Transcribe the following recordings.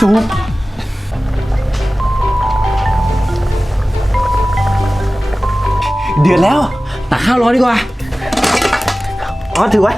ซุป เดือดแล้วตักข้าวร้อนดีกว่าอ๋อถือไว้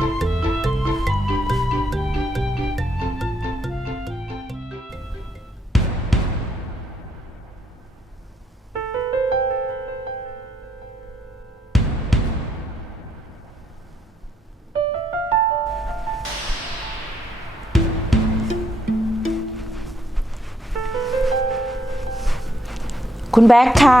คุณแบ็คคะ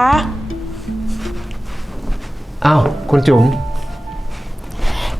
อ้าวคุณจุ๋ม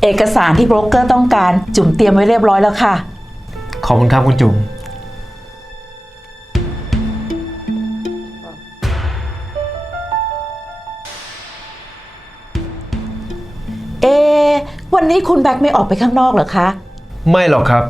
เอกสารที่โบรกเกอร์ต้องการจุ่มเตรียมไว้เรียบร้อยแล้วค่ะ ขอบคุณครับคุณจุ๋มเอะวันนี้คุณแบ็คไม่ออกไปข้างนอกเหรอคะ ไม่หรอกครับ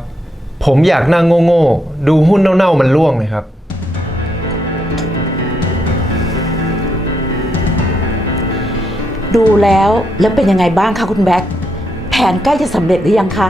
ผมอยากนั่งโง่ๆดูหุ้นเน่าๆมันร่วงเลยครับ ดูแล้วแล้วเป็นยังไงบ้างคะคุณแบ็คแผนใกล้จะสำเร็จหรือยังคะ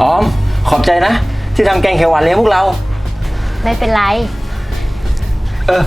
ออมขอบใจนะ ที่ทำแกงเขียวหวานเลี้ยงพวกเรา ไม่เป็นไร เออ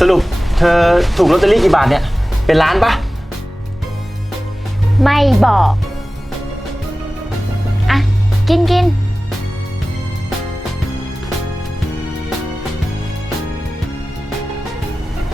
สรุปเธอถูกลอตเตอรี่กี่บาทเนี่ย เป็นล้านปะไม่บอก อะ กินกิน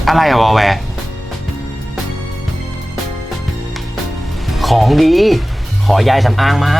อะไรอะวอลแวร์ของดี ขอยายสำอางมา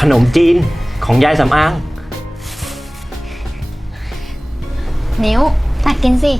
ขนมจีนของยายสำอาง นิ้วตักกินสิ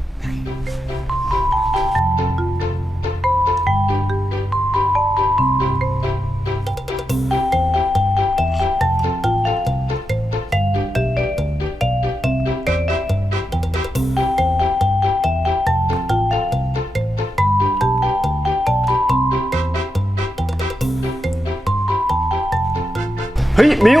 มิว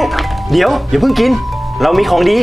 เดี๋ยวอย่าเพิ่งกิน เรามีของดี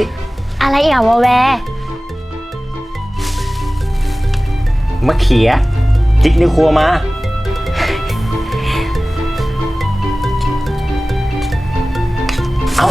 อะไรอีกอะวอแวร์มะเขีย จิกในครัวมา เอา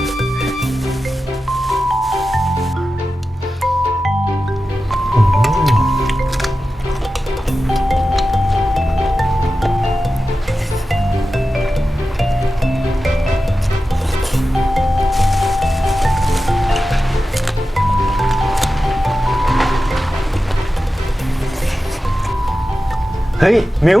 เฮ้ย มิว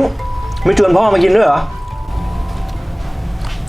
ไม่ชวนพ่อมากินด้วยเหรอ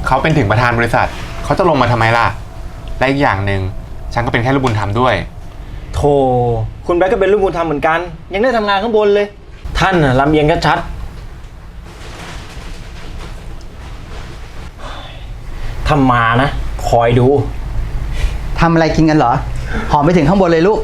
เขาเป็นถึงประธานบริษัท เขาจะลงมาทำไมล่ะ และอีกอย่างหนึ่งฉันก็เป็นแค่ลูกบุญธรรมด้วย โธ่คุณแบ๊กก็เป็นลูกบุญธรรมเหมือนกัน ยังได้ทำงานข้างบนเลย ท่านน่ะลำเอียงชัดๆทำมานะ คอยดู ทำอะไรกินกันเหรอ หอมไปถึงข้างบนเลยลูก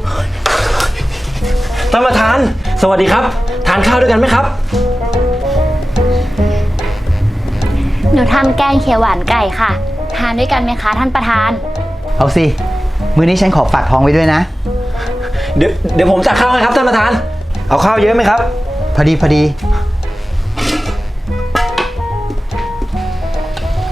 ท่านประธาน สวัสดีครับทานข้าวด้วยกันไหมครับ หนูทำแกงเขียวหวานไก่ค่ะ ทานด้วยกันไหมคะ ท่านประธาน เอาสิ มือนี้ฉันขอฝากท้องไว้ด้วยนะ เดี๋ยวเดี๋ยวผมตักข้าวให้ครับท่านประธาน เอาข้าวเยอะไหมครับ พอดีพอดี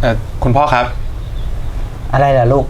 เออคุณพ่อครับ อะไรล่ะลูก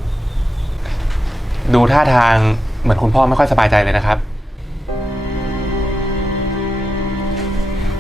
ดูท่าทางเหมือนคุณพ่อไม่ค่อยสบายใจเลยนะครับ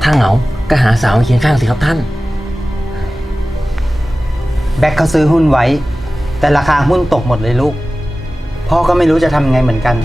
ถ้าเหงาก็หาสาวมาเคียงข้างสิครับท่าน แบ็คเขาซื้อหุ้นไว้ แต่ราคาหุ้นตกหมดเลยลูก พ่อก็ไม่รู้จะทำไงเหมือนกัน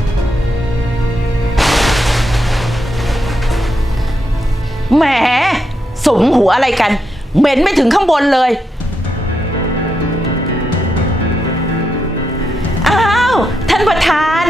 แหมสมหัวอะไรกัน เหม็นไม่ถึงข้างบนเลย ท่านประธาน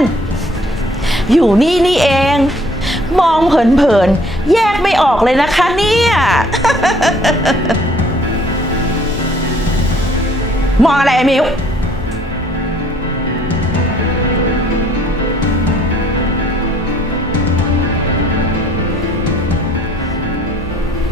อยู่นี่นี่เอง มองเผินๆ แยกไม่ออกเลยนะคะเนี่ย มองอะไรไอ้มิว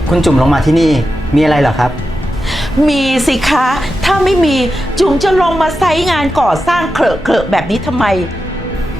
คุณจุ่มลงมาที่นี่มีอะไรเหรอครับ มีสิคะ ถ้าไม่มีจุ๋มจะลงมาไซต์งานก่อสร้างเคลอะเคลอะแบบนี้ทำไม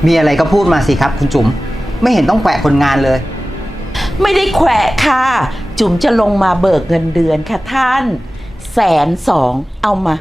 มีอะไรก็พูดมาสิครับ คุณจุ๋มไม่เห็นต้องแขวะคนงานเลย ไม่ได้แขวะค่ะ จุ๋มจะลงมาเบิกเงินเดือนค่ะท่าน แสนสองเอามา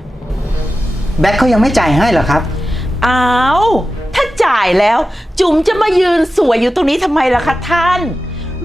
แบ็คเขายังไม่จ่ายให้เหรอครับเอาถ้าจ่ายแล้ว จุ๋มจะมายืนสวยอยู่ตรงนี้ทำไมล่ะคะท่าน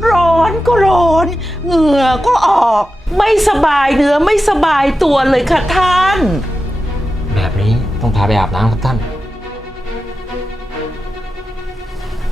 ร้อนก็ร้อน เหงื่อก็ออก ไม่สบายเนื้อไม่สบายตัวเลยค่ะท่าน แบบนี้ต้องพาไปอาบน้ำครับท่าน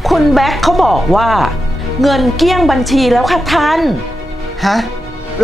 คุณแบ็คเขาบอกว่า เงินเกลี้ยงบัญชีแล้วค่ะท่าน ฮะ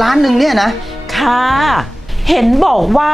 ร้านหนึ่งเนี่ยนะ ค่ะ เห็นบอกว่า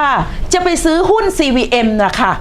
จะไปซื้อหุ้น CVM นะคะ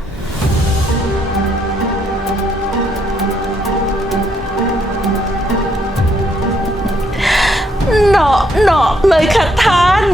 เหนาะเหนาะเลยค่ะท่าน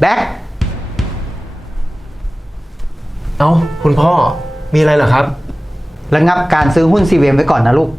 แบ็คเอ้าคุณพ่อมีอะไรเหรอครับ ระงับการซื้อหุ้นซีเวมไว้ก่อนนะลูก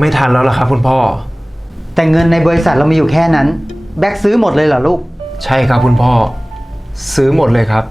ไม่ทันแล้วล่ะครับ คุณพ่อ แต่เงินในบริษัทเรามีอยู่แค่นั้น แบ็คซื้อหมดเลยเหรอลูก ใช่ครับคุณพ่อ ซื้อหมดเลยครับ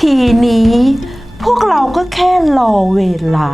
ทีนี้พวกเราก็แค่รอเวลา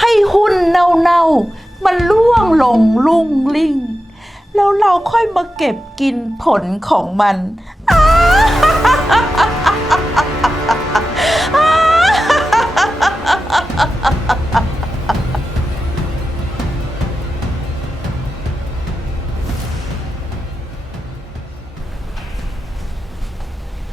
ให้หุ้นเน่าๆ มันร่วงลงลุ่งลิ่ง แล้วเราค่อยมาเก็บกินผลของมัน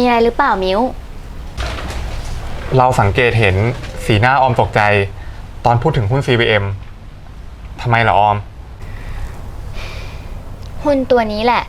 มีอะไรหรือเปล่ามิวเราสังเกตเห็นสีหน้าออมตกใจ ตอนพูดถึงหุ้น CVM ทำไมเหรอออม หุ้นตัวนี้แหละ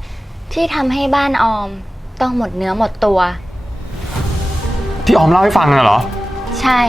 ที่ทำให้บ้านออม ต้องหมดเนื้อหมดตัว ที่ออมเล่าให้ฟังน่ะเหรอ ใช่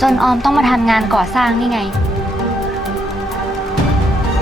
จนออมต้องมาทำงานก่อสร้างนี่ไง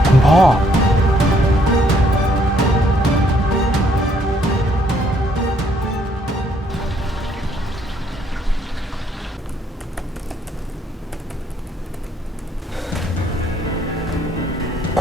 คุณพ่อ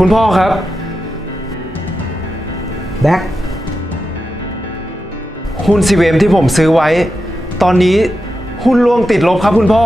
คุณพ่อครับ แบ็คหุ้นซีเวมที่ผมซื้อไว้ ตอนนี้หุ้นล่วงติดลบครับคุณพ่อ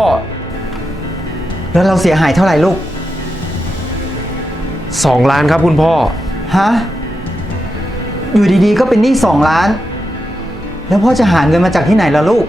แล้วเราเสียหายเท่าไหร่ลูก 2 ล้านครับคุณพ่อ ฮะ อยู่ดีๆก็เป็นหนี้สองล้าน แล้วพ่อจะหาเงินมาจากที่ไหนล่ะลูก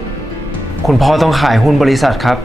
คุณพ่อต้องขายหุ้นบริษัทครับ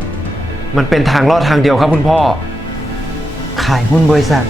มันเป็นทางรอดทางเดียวครับคุณพ่อ ขายหุ้นบริษัท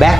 แบ็ค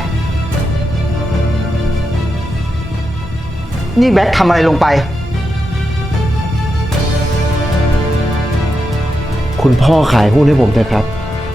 นี่แบ็คทำอะไรลงไป คุณพ่อขายหุ้นให้ผมเถอะครับ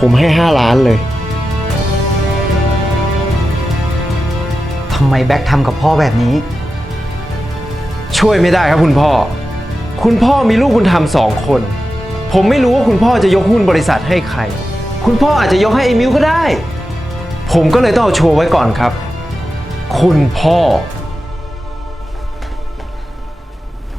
ผมให้ 5 ล้านเลย ทำไมแบ็คทำกับพ่อแบบนี้ ช่วยไม่ได้ครับคุณพ่อ คุณพ่อมีลูกคุณทำสองคน ผมไม่รู้ว่าคุณพ่อจะยกหุ้นบริษัทให้ใคร คุณพ่ออาจจะยกให้ไอ้มิวก็ได้ ผมก็เลยต้องเอาโชว์ไว้ก่อนครับ คุณพ่อ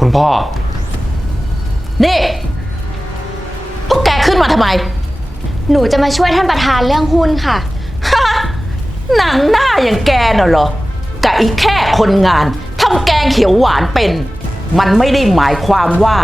คุณพ่อ นี่ พวกแกขึ้นมาทำไม หนูจะมาช่วยท่านประธานเรื่องหุ้นค่ะ ฮะหนังหน้าอย่างแกน่ะเหรอกะอีกแค่คนงานทำแกงเขียวหวานเป็น มันไม่ได้หมายความว่า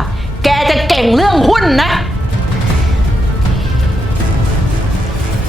แกจะเก่งเรื่องหุ้นนะ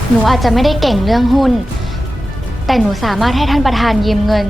หนูอาจจะไม่ได้เก่งเรื่องหุ้น แต่หนูสามารถให้ท่านประธานยืมเงิน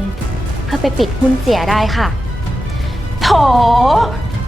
เพื่อไปปิดหุ้นเสียได้ค่ะ โถ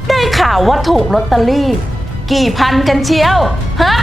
ได้ข่าวว่าถูกลอตเตอรี่ กี่พันกันเชียว ฮะ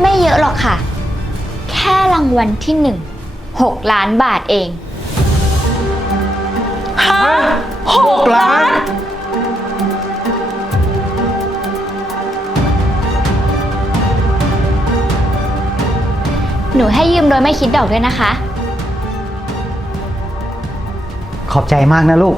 ไม่เยอะหรอกค่ะ แค่รางวัลที่หนึ่งหกล้านบาทเอง ฮะหกล้าน หนูให้ยืมโดยไม่คิดดอกด้วยนะคะ ขอบใจมากนะลูก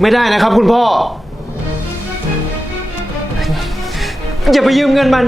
ไม่ได้นะครับ คุณพ่อ อย่าไปยืมเงินมัน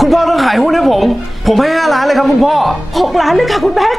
คุณพ่อต้องขายหุ้นให้ผม ผมให้ 5 ล้านเลยครับ คุณพ่อ หกล้านเลยค่ะคุณแบ๊ก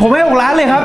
ผมให้ 6 ล้านเลยครับ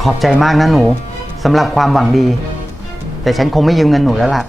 ขอบใจมากนะหนูสำหรับความหวังดี แต่ฉันคงไม่ยืมเงินหนูแล้วล่ะ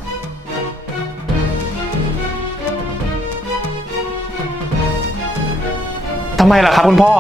ำไมล่ะครับคุณพ่อ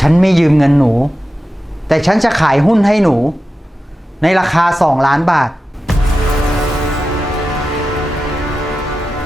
ฉันไม่ยืมเงินหนู แต่ฉันจะขายหุ้นให้หนู ในราคา 2 ล้านบาท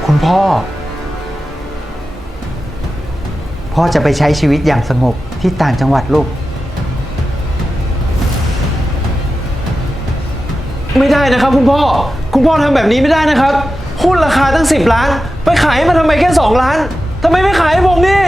คุณพ่อ พ่อจะไปใช้ชีวิตอย่างสงบที่ต่างจังหวัดลูก ไม่ได้นะครับคุณพ่อ คุณพ่อทำแบบนี้ไม่ได้นะครับ หุ้นราคาตั้ง 10 ล้าน ไปขายให้มันทำไมแค่ 2 ล้าน ทำไมไม่ขายให้ผมนี่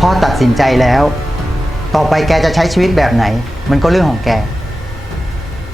พ่อตัดสินใจแล้ว ต่อไปแกจะใช้ชีวิตแบบไหน มันก็เรื่องของแก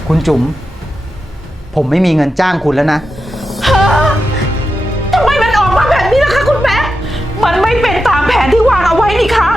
คุณจุ๋ม ผมไม่มีเงินจ้างคุณแล้วนะ ฮะทำไมมันออกมาแบบนี้ล่ะคะคุณแบ๊กมันไม่เป็นตามแผนที่วางเอาไว้นี่คะ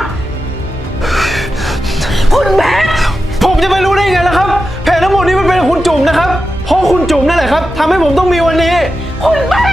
คุณแบ๊กผมจะไปรู้ได้ไงล่ะครับ แผนทั้งหมดนี้มันเป็นของคุณจุ๋มนะครับ เพราะคุณจุ๋มนั่นแหละครับทำให้ผมต้องมีวันนี้ คุณแบ๊ก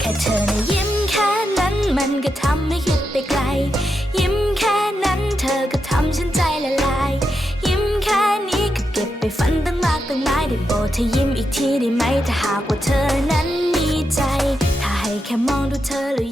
แค่เธอนะยิ้มแค่นั้นมันก็ทำให้คิดไปไกล ยิ้มแค่นั้นเธอก็ทำฉันใจละลาย ยิ้มแค่นี้ก็เก็บไปฝันตั้งมากตั้งหลายได้โบเธอยิ้มอีกทีได้ไหมถ้าหากว่าเธอนั้นมีใจ ถ้าให้แค่มองดูเธอแล้ว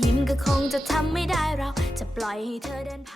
ให้เธอเดินผ่าน